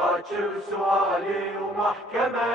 باكر سؤالي ومحكمة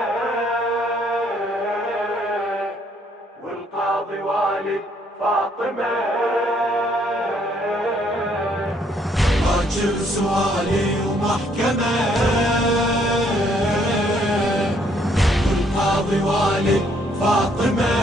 والقاضي والد فاطمة. باكر سؤالي ومحكمة والقاضي والد فاطمة.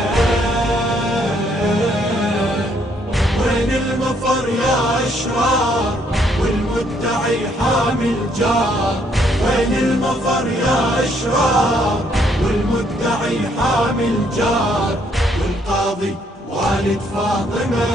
وين المفر يا أشرار والمدعي حامل جار؟ وين المفر يا أشرار والمدعي حامل جار والقاضي والد فاطمة.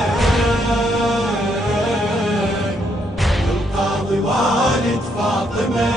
والقاضي والد فاطمة.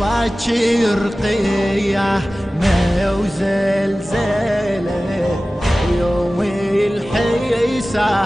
باكر قياه ما وزلزلة ويوم الحيسة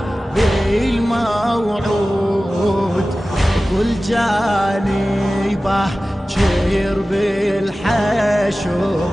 كل جانبه شير بالحشر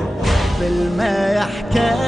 بالمحكمة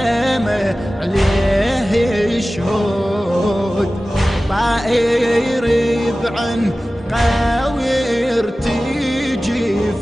عليه شهود طائر بعن قوي ارتجف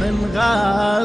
من غضب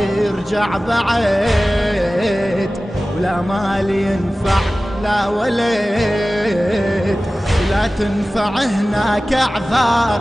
يرجع بعد ولا مال ينفع لا ولد. ولا تنفع هناك أعذار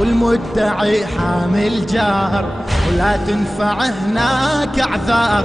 والمدعي حامل جار. ولا تنفع هناك أعذار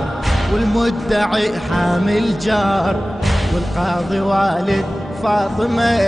والمدعي حامل جار. والقاضي والد فاطمة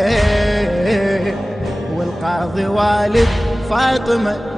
والقاضي والد فاطمة.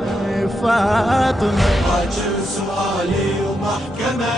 فاطمة. باكر سؤالي ومحكمة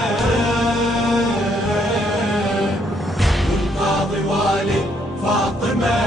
والقاضي والد فاطمة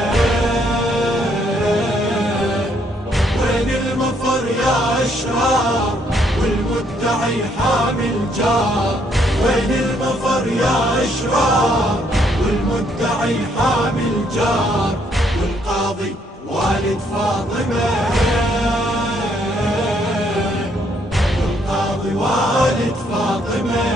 وين المفر يا أشرار والمدعي حامل جار وين المفر يا أشرار والمدعي حامل جار والقاضي والد فاطمة.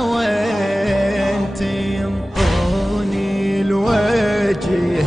وين تنطوني الوجه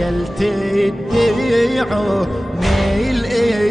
يل تدعوني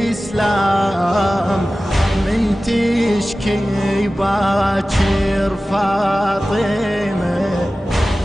الإسلام من تشكي باكر فاطمة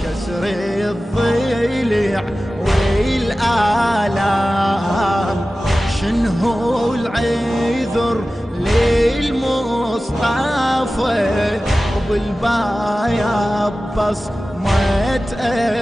كسر الضلع والآلام. شنو العذر للمصطفى وبالبايا بصمة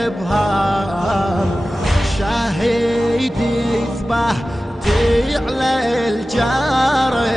ابهام شاهد يذبح على الجارة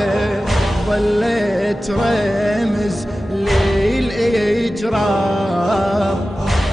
ظلت رمز للإجرام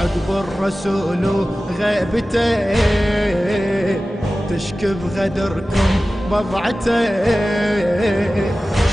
عقب الرسول غيبته تشكب غدركم بضعته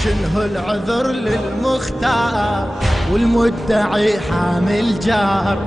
شنه العذر للمختار والمدعي حامل جار.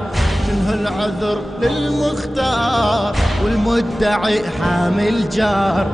شنه العذر للمختار والمدعي حامل جار.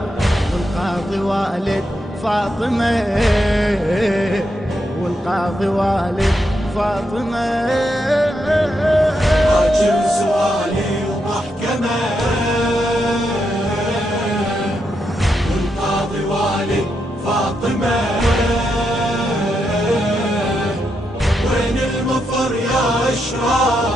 والقاضي والد فاطمة والقاضي والد فاطمة.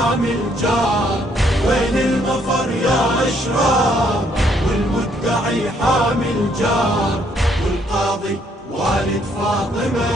والمدعي حامل جار وين المفر يا أشرار والمدعي حامل جار والقاضي والد فاطمة.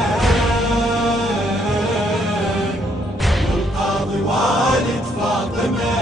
والقاضي والد فاطمة.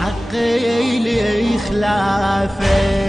حقي لي خلاف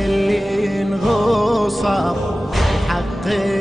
اللي انغصب حقي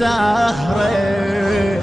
للزهرة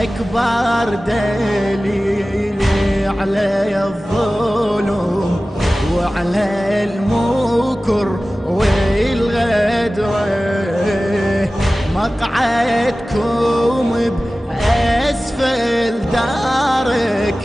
أكبر دليل على الظلم وعلى المكر والغدر مقعدكم بأسفل دارك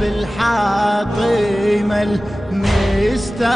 بالحاطمة المستعرة.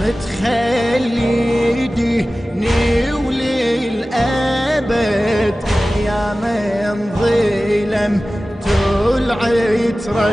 متخلي من ظلم العترة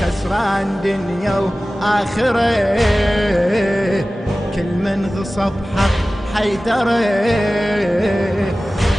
خسران دنيا وآخرة. كل من غصب حق حيدره.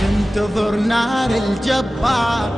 تنتظر نار الجبار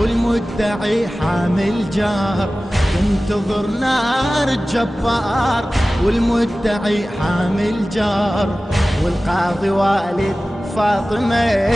والمدعي حامل جار. تنتظر نار الجبار والمدعي حامل جار. والقاضي والد فاطمة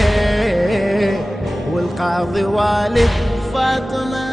والقاضي والد فاطمة.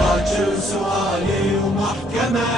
باكر سؤالي ومحكمة.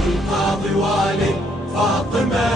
والقاضي والد فاطمة.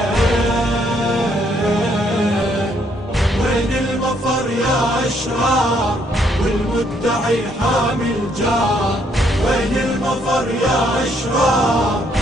وين المفر يا أشرار والمدعي حامل جار. وين المفر يا أشرار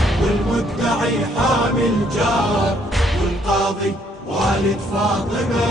والمدعي حامل جار والقاضي والد فاطمة.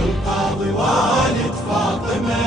والقاضي والد فاطمة.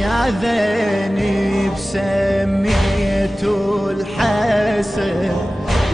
يا ذني بسميت الحسن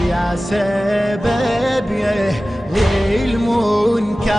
يا سبب يهلي المنكر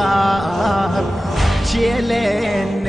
شيلين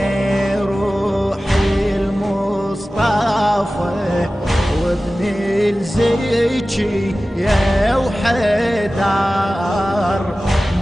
المصطفى وابن الزكي يا وحدار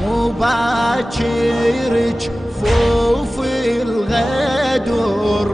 مو باكر جفوف الغدر.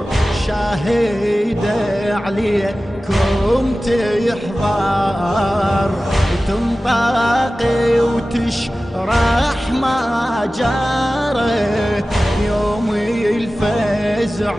شاهد عليكم تحضر تنطاقي وتشرح ما جاره. يوم الفزع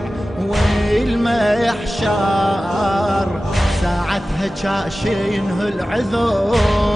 والمحشار ساعتها كاشينه العذور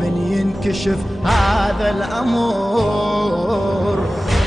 من ينكشف هذا الأمور؟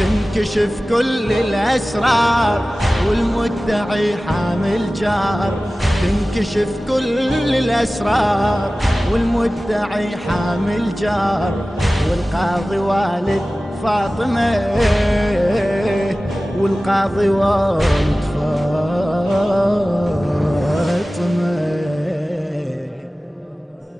تنكشف كل الأسرار. والمدعي حامل جار. تنكشف كل الأسرار. والمدعي حامل جار. والقاضي والد فاطمة. والقاضي والد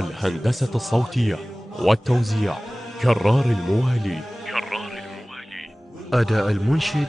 الهندسة الصوتية والتوزيع كرار الموالي. كرار الموالي أداء المنشد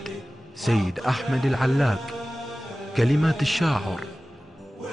سيد أحمد العلاق كلمات الشاعر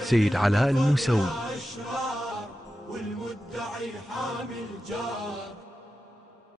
سيد علاء الموسوي.